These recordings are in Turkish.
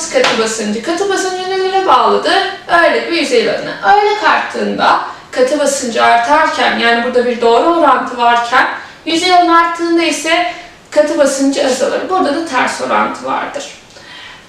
sorumuz katı basıncı. Katı basıncı nelere bağlıdır? Ağırlık ve yüzey alanı. Ağırlık arttığında katı basıncı artarken yani burada bir doğru orantı varken yüzey alanı arttığında ise katı basıncı azalır. Burada da ters orantı vardır.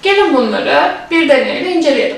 Gelin bunları bir deneyle inceleyelim.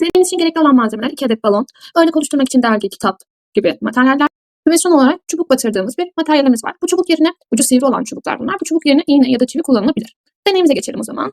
Deneyimiz için gerekli olan malzemeler 2 adet balon, örnek oluşturmak için dergi, kitap gibi materyaller ve son olarak çubuk batırdığımız bir materyalimiz var. Bu çubuk yerine, ucu sivri olan çubuklar bunlar. Bu çubuk yerine iğne ya da çivi kullanılabilir. Deneyimize geçelim o zaman.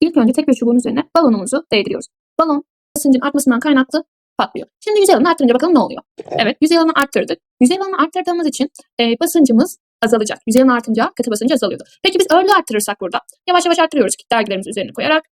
İlk önce tek bir çubuğun üzerine balonumuzu değdiriyoruz. Balon basıncın artmasından kaynaklı patlıyor. Şimdi yüzey alanını arttırınca bakalım ne oluyor? Evet yüzey alanını arttırdık. Yüzey alanını arttırdığımız için e, basıncımız azalacak. Yüzey alanı artınca katı basıncı azalıyordu. Peki biz ağırlığı arttırırsak burada yavaş yavaş arttırıyoruz dergilerimizi üzerine koyarak.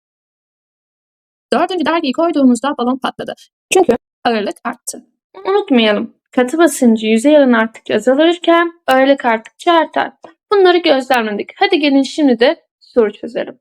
Dördüncü dergiyi koyduğumuzda balon patladı. Çünkü ağırlık arttı. Unutmayalım. Katı basıncı yüzey alanı arttıkça azalırken ağırlık arttıkça artar. Bunları gözlemledik. Hadi gelin şimdi de soru çözelim.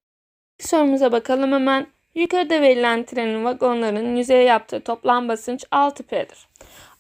Sorumuza bakalım hemen. Yukarıda verilen trenin vagonların yüzeye yaptığı toplam basınç 6P'dir.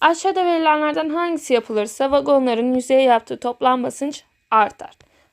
Aşağıda verilenlerden hangisi yapılırsa vagonların yüzeye yaptığı toplam basınç artar.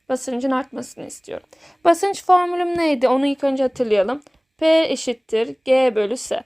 Basıncın artmasını istiyorum. Basınç formülüm neydi? Onu ilk önce hatırlayalım. P eşittir G bölü S.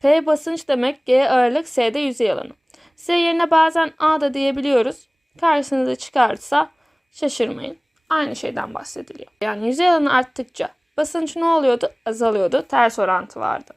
P basınç demek, G ağırlık, S de yüzey alanı. S yerine bazen A da diyebiliyoruz. Karşınıza çıkarsa şaşırmayın. Aynı şeyden bahsediliyor. Yani yüzey alanı arttıkça basınç ne oluyordu? Azalıyordu. Ters orantı vardı.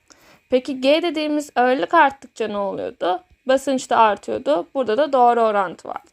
Peki G dediğimiz ağırlık arttıkça ne oluyordu? Basınç da artıyordu. Burada da doğru orantı vardı.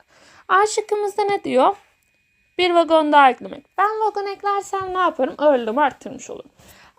A şıkkımızda ne diyor? Bir vagon daha eklemek. Ben vagon eklersem ne yaparım? Ağırlığımı arttırmış olurum.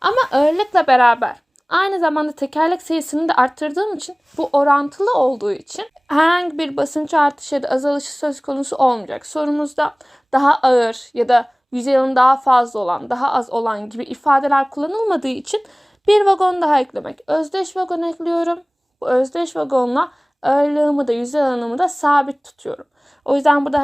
Ama ağırlıkla beraber aynı zamanda tekerlek sayısını da arttırdığım için bu orantılı olduğu için herhangi bir basınç artışı ya da azalışı söz konusu olmayacak. Sorumuzda daha ağır ya da alanı daha fazla olan, daha az olan gibi ifadeler kullanılmadığı için bir vagon daha eklemek. Özdeş vagon ekliyorum. Bu özdeş vagonla ağırlığımı da yüzey alanımı da sabit tutuyorum. O yüzden burada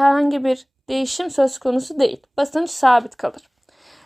herhangi bir değişim söz konusu değil. Basınç sabit kalır.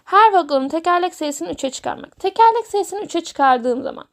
Her vagonun tekerlek sayısını 3'e çıkarmak. Tekerlek sayısını 3'e çıkardığım zaman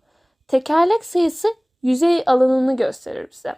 tekerlek sayısı yüzey alanını gösterir bize.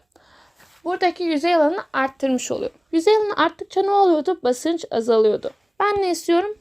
Buradaki yüzey alanını arttırmış oluyorum. Yüzey alanı arttıkça ne oluyordu? Basınç azalıyordu. Ben ne istiyorum?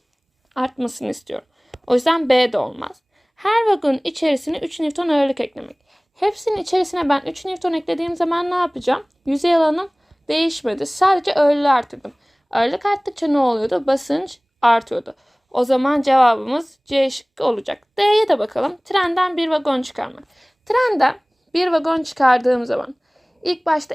Artmasını istiyorum. O yüzden B de olmaz. Her vagonun içerisine 3 Newton ağırlık eklemek. Hepsinin içerisine ben 3 Newton eklediğim zaman ne yapacağım? Yüzey alanım değişmedi. Sadece ağırlığı arttırdım. Ağırlık arttıkça ne oluyordu? Basınç artıyordu. O zaman cevabımız C şıkkı olacak. D'ye de bakalım. Trenden bir vagon çıkarmak. Trenden bir vagon çıkardığım zaman ilk başta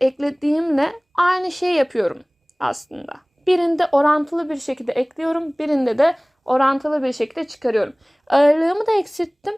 eklediğimle aynı şeyi yapıyorum aslında. Birinde orantılı bir şekilde ekliyorum. Birinde de orantılı bir şekilde çıkarıyorum. Ağırlığımı da eksilttim.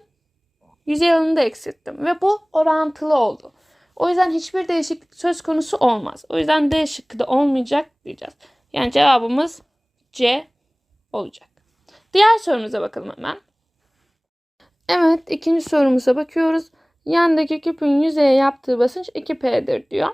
Yüzey alanını da eksilttim. Ve bu orantılı oldu. O yüzden hiçbir değişiklik söz konusu olmaz. O yüzden D şıkkı da olmayacak diyeceğiz. Yani cevabımız C olacak. Diğer sorumuza bakalım hemen. Evet ikinci sorumuza bakıyoruz. Yandaki küpün yüzeye yaptığı basınç 2P'dir diyor.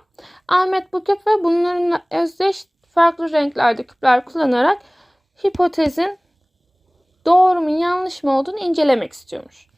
Ahmet bu küp ve bunların özdeş farklı renklerde küpler kullanarak hipotezin doğru mu yanlış mı olduğunu incelemek istiyormuş.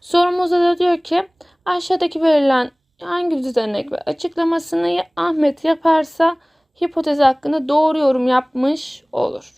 Sorumuzda da diyor ki aşağıdaki verilen hangi düzenek ve açıklamasını Ahmet yaparsa hipotez hakkında doğru yorum yapmış olur.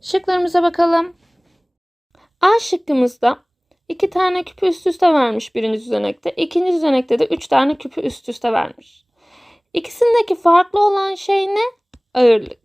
Şıklarımıza bakalım. A şıkkımızda iki tane küpü üst üste vermiş birinci düzenekte. ikinci düzenekte de üç tane küpü üst üste vermiş. İkisindeki farklı olan şey ne? Ağırlık.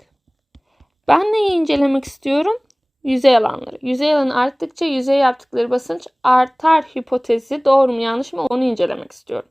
Ben neyi incelemek istiyorum? Yüzey alanları. Yüzey alanı arttıkça yüzey yaptıkları basınç artar hipotezi doğru mu yanlış mı onu incelemek istiyorum.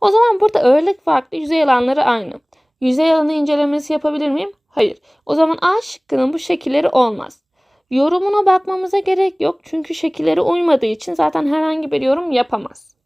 O zaman burada ağırlık farklı, yüzey alanları aynı. Yüzey alanı incelemesi yapabilir miyim? Hayır. O zaman A şıkkının bu şekilleri olmaz. Yorumuna bakmamıza gerek yok. Çünkü şekilleri uymadığı için zaten herhangi bir yorum yapamaz.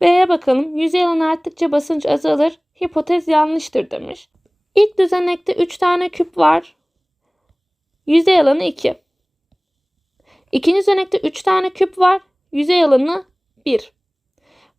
B'ye bakalım. Yüzey alanı arttıkça basınç azalır. Hipotez yanlıştır demiş. İlk düzenekte 3 tane küp var. Yüzey alanı 2. İkinci düzenekte 3 tane küp var. Yüzey alanı 1.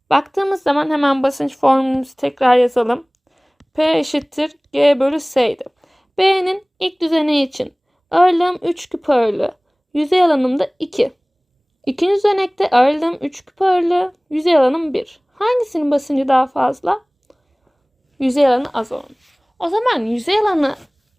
Baktığımız zaman hemen basınç formülümüzü tekrar yazalım. P eşittir G bölü S'ydi. B'nin ilk düzeneği için ağırlığım 3 küp ağırlığı. Yüzey alanım da 2. İkinci düzenekte ağırlığım 3 küp ağırlığı. Yüzey alanım 1. Hangisinin basıncı daha fazla? Yüzey alanı az olan. O zaman yüzey alanı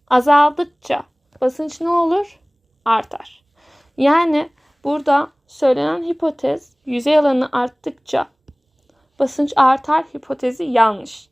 azaldıkça basınç ne olur? Artar. Yani burada söylenen hipotez yüzey alanı arttıkça basınç artar hipotezi yanlış.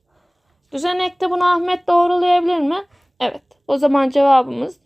Düzenekte bunu Ahmet doğrulayabilir mi? Evet. O zaman cevabımız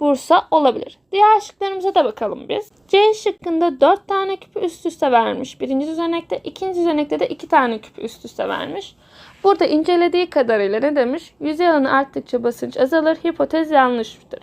Bursa olabilir. Diğer şıklarımıza da bakalım biz. C şıkkında 4 tane küpü üst üste vermiş. Birinci düzenekte, ikinci düzenekte de 2 tane küpü üst üste vermiş. Burada incelediği kadarıyla ne demiş? Yüzey alanı arttıkça basınç azalır. Hipotez yanlıştır.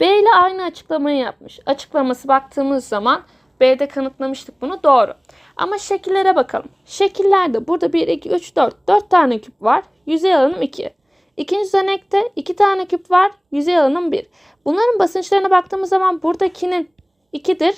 B ile aynı açıklamayı yapmış. Açıklaması baktığımız zaman B'de kanıtlamıştık bunu doğru. Ama şekillere bakalım. Şekillerde burada 1, 2, 3, 4. 4 tane küp var. Yüzey alanım 2. İkinci düzenekte 2 tane küp var. Yüzey alanım 1. Bunların basınçlarına baktığımız zaman buradakinin 2'dir.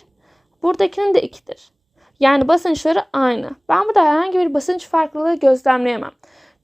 Buradakinin de 2'dir. Yani basınçları aynı. Ben burada herhangi bir basınç farklılığı gözlemleyemem.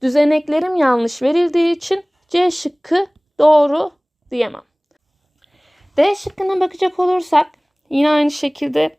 Düzeneklerim yanlış verildiği için C şıkkı doğru diyemem. D şıkkına bakacak olursak yine aynı şekilde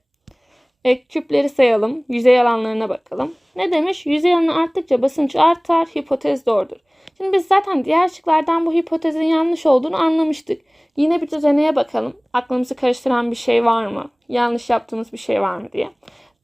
e, küpleri sayalım. Yüzey alanlarına bakalım. Ne demiş? Yüzey alanı arttıkça basınç artar. Hipotez doğrudur. Şimdi biz zaten diğer şıklardan bu hipotezin yanlış olduğunu anlamıştık. Yine bir düzeneye bakalım. Aklımızı karıştıran bir şey var mı? Yanlış yaptığımız bir şey var mı diye.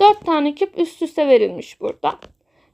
4 tane küp üst üste verilmiş burada.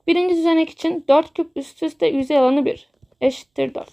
Birinci düzenek için 4 küp üst üste yüzey alanı 1 eşittir 4.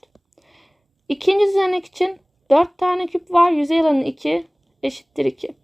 İkinci düzenek için 4 tane küp var. Yüzey alanı 2 eşittir 2.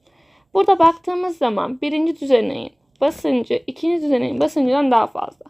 Burada baktığımız zaman birinci düzeneğin basıncı ikinci düzeneğin basıncından daha fazla.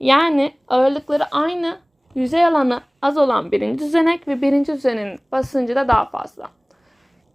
Yani ağırlıkları aynı yüzey alanı az olan birinci düzenek ve birinci düzeneğin basıncı da daha fazla.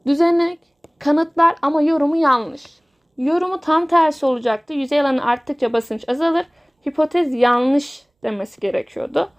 Düzenek kanıtlar ama yorumu yanlış. Yorumu tam tersi olacaktı. Yüzey alanı arttıkça basınç azalır. Hipotez yanlış demesi gerekiyordu.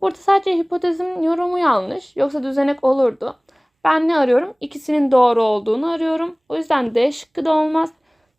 Burada sadece hipotezin yorumu yanlış. Yoksa düzenek olurdu. Ben ne arıyorum? İkisinin doğru olduğunu arıyorum. O yüzden D şıkkı da olmaz.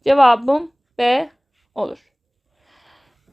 Cevabım B olur.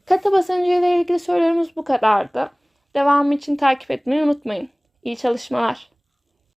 Katı basıncı ile ilgili sorularımız bu kadardı. Devamı için takip etmeyi unutmayın. İyi çalışmalar.